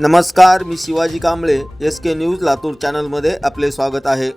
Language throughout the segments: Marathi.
नमस्कार मी Shivaji Kamble S K news Latur चॅनलमध्ये आपले स्वागत आहे.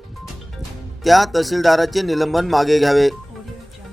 त्या तहसीलदाराचे निलंबन मागे घ्यावे.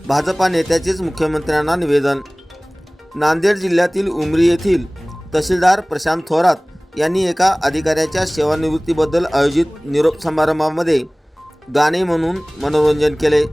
भाजपा नेत्याचेच मुख्यमंत्र्यांना निवेदन. नांदेड जिल्ह्यातील उमरी येथील तहसीलदार प्रशांत थोरात यांनी एका अधिकाऱ्याच्या सेवानिवृत्तीबद्दल आयोजित निरोप समारंभामध्ये गाणे म्हणून मनोरंजन केले.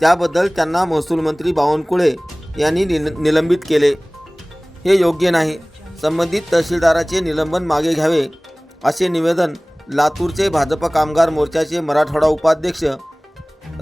त्याबद्दल त्यांना महसूल मंत्री बावनकुळे यांनी निल निलंबित केले. हे योग्य नाही. संबंधित तहसीलदाराचे निलंबन मागे घ्यावे असे निवेदन लातूरचे भाजप कामगार मोर्चाचे मराठवाडा उपाध्यक्ष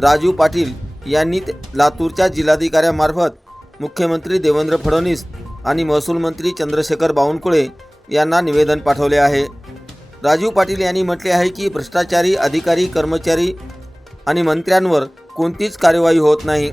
राजू पाटील यांनी लातूरच्या जिल्हाधिकाऱ्यामार्फत मुख्यमंत्री देवेंद्र फडणवीस आणि महसूल मंत्री चंद्रशेखर बावनकुळे यांना निवेदन पाठवले आहे. राजू पाटील यांनी म्हटले आहे की भ्रष्टाचारी अधिकारी कर्मचारी आणि मंत्र्यांवर कोणतीच कार्यवाही होत नाही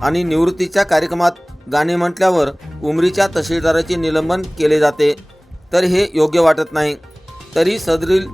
आणि निवृत्तीच्या कार्यक्रमात गाणे म्हटल्यावर उमरीच्या तहसीलदाराचे निलंबन केले जाते. तर हे योग्य वाटत नाही. तरी सदरील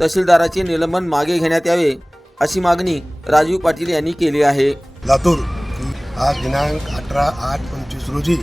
तहसीलदाराचे निलंबन मागे घेण्यात यावे अशी मागणी राजीव पाटील यांनी केली आहे. लातूर आज दिनांक अठरा आठ पंचवीस रोजी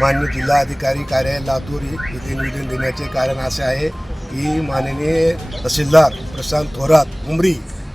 मान्य जिल्हाधिकारी कार्यालय लातूर येथे निवेदन देण्याचे कारण असे आहे की माननीय तहसीलदार प्रशांत थोरात उमरी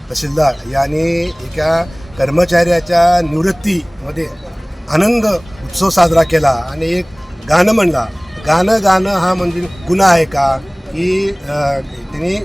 तहसीलदार यांनी एका कर्मचाऱ्याच्या निवृत्तीमध्ये आनंद उत्सव साजरा केला आणि एक गाणं म्हणला. गाणं गाणं हा म्हणजे गुन्हा आहे का? की त्यांनी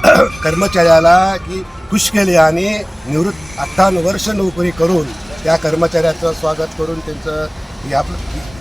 कर्मचाऱ्याला की खुश केले आणि निवृत्त अठ्ठावन्न वर्ष नोकरी करून त्या कर्मचाऱ्याचं स्वागत करून त्यांचं हे आपलं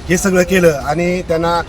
हे सगळं केलं आणि त्यांना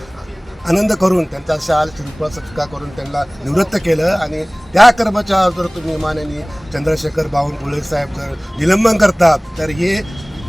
आनंद करून त्यांचा शाल श्रीफळ सत्कार करून त्यांना निवृत्त केलं आणि त्या कर्मचाऱ्यावर जर तुम्ही माननीय चंद्रशेखर बावनकुळे साहेब जर निलंबन करतात तर हे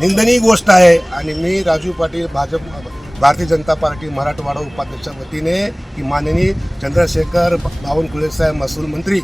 निंदनीय गोष्ट आहे. आणि मी राजू पाटील भाजप भारतीय जनता पार्टी मराठवाडा उपाध्यक्षा वतीने की माननीय चंद्रशेखर बावनकुळे साहेब महसूल मंत्री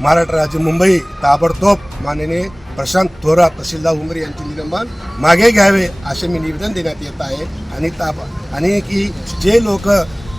महाराष्ट्र राज्य मुंबई ताबडतोब माननीय प्रशांत थोरात तहसीलदार उमरे यांचे निलंबन मागे घ्यावे असे मी निवेदन देण्यात येत आहे. आणि ताब आणि की जे लोक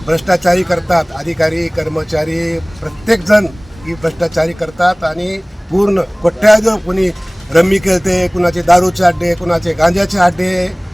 भ्रष्टाचारी करतात अधिकारी कर्मचारी प्रत्येकजण की भ्रष्टाचारी करतात आणि पूर्ण कोट्यावर कोणी रम्मी खेळते कुणाचे दारूचे अड्डे कुणाचे गांजाचे अड्डे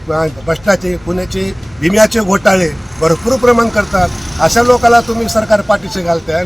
भ्रष्टाचे कुणाचे विम्याचे घोटाळे भरपूर प्रमाण करतात. अशा लोकाला तुम्ही सरकार पाठीशी घालताय.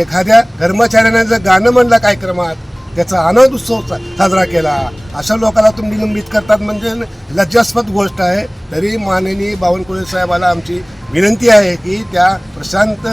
एखाद्या कर्मचाऱ्याने जर गाणं म्हणलं कार्यक्रमात त्याचा आनंद उत्सव साजरा केला. अशा लोकाला तुम्ही निलंबित करतात म्हणजे लज्जास्पद गोष्ट आहे. तरी माननीय बावनकुळे साहेबाला आमची विनंती आहे की त्या प्रशांत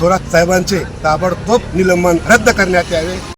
थोरात साहेबांचे ताबडतोब निलंबन रद्द करण्यात यावे.